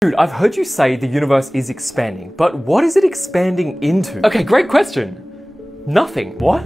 Dude, I've heard you say the universe is expanding, but what is it expanding into? Okay, great question. Nothing. What?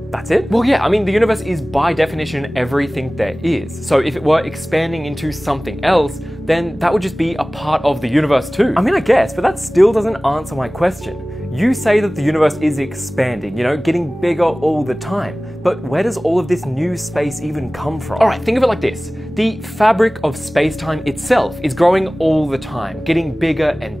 That's it? Well, yeah, I mean, the universe is by definition everything there is. So if it were expanding into something else, then that would just be a part of the universe too. I mean, I guess, but that still doesn't answer my question. You say that the universe is expanding, you know, getting bigger all the time. But where does all of this new space even come from? All right, think of it like this. The fabric of space-time itself is growing all the time, getting bigger and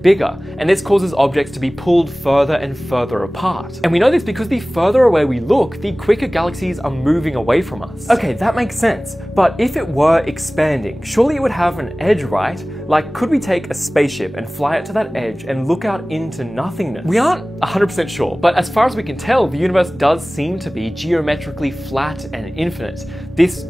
bigger, and this causes objects to be pulled further and further apart. And we know this because the further away we look, the quicker galaxies are moving away from us. Okay, that makes sense. But if it were expanding, surely it would have an edge, right? Like, could we take a spaceship and fly it to that edge and look out into nothingness? We aren't 100% sure, but as far as we can tell, the universe does seem to be geometrically flat and infinite. This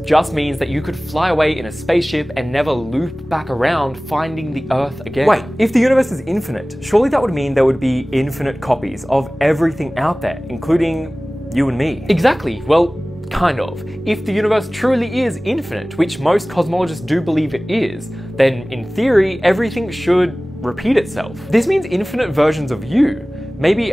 just means that you could fly away in a spaceship and never loop back around finding the Earth again. Wait, if the universe is infinite, surely that would mean there would be infinite copies of everything out there, including you and me. Exactly. Well, Kind of. If the universe truly is infinite, which most cosmologists do believe it is, then in theory, everything should repeat itself. This means infinite versions of you. Maybe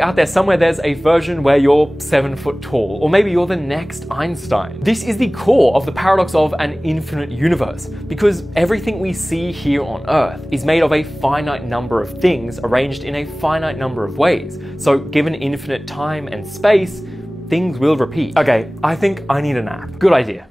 out there somewhere there's a version where you're seven foot tall, or maybe you're the next Einstein. This is the core of the paradox of an infinite universe, because everything we see here on Earth is made of a finite number of things arranged in a finite number of ways. So given infinite time and space, things will repeat. Okay, I think I need a nap. Good idea.